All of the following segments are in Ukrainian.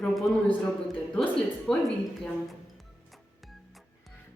Пропоную зробити дослід з повітрям.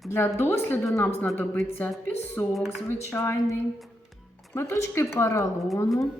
Для досліду нам знадобиться пісок звичайний, моточки поролону,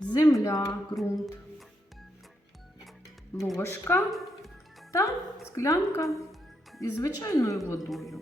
земля, ґрунт, ложка та склянка із звичайною водою.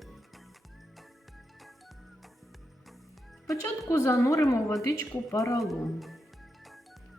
Спочатку зануримо водичку поролон.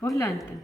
Погляньте.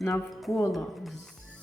Навколо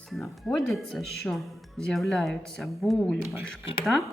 знаходяться, що з'являються бульбашки, так?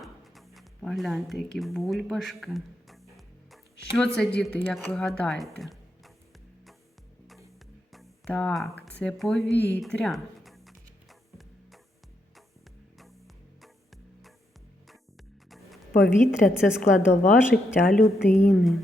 Погляньте, які бульбашки. Що це, діти, як ви гадаєте? Так, це повітря. Повітря це складова життя людини.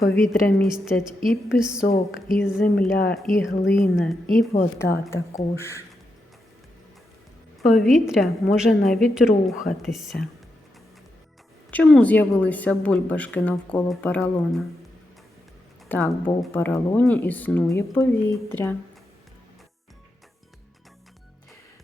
Повітря містять і пісок, і земля, і глина, і вода також. Повітря може навіть рухатися. Чому з'явилися бульбашки навколо поролона? Так, бо у поролоні існує повітря.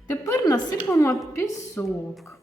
Тепер насипемо пісок.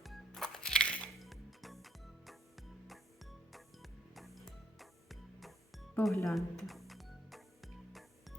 Погляньте.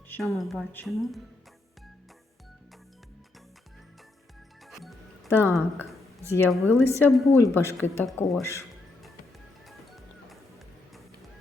Що ми бачимо? Так, з'явилися бульбашки також.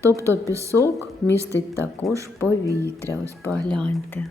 Тобто пісок містить також повітря. Ось погляньте.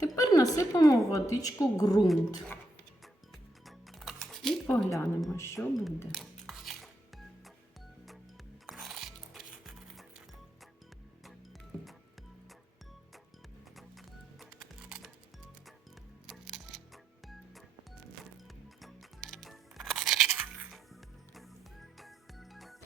Тепер насипемо в водичку ґрунт. І поглянемо, що буде.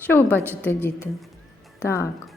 Що ви бачите, діти? Так,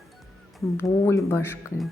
бульбашки.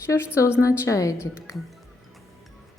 Що ж це означає, дітки?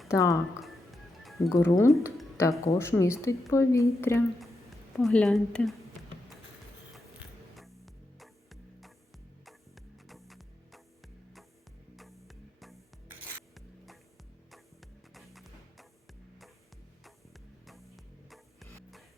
Так, ґрунт також містить повітря. Погляньте.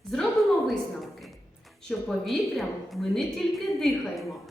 Зробимо висновки, що повітрям ми не тільки дихаємо,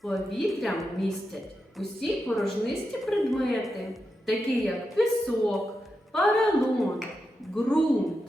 повітрям містять усі порожнисті предмети, такі як пісок, поролон, ґрунт,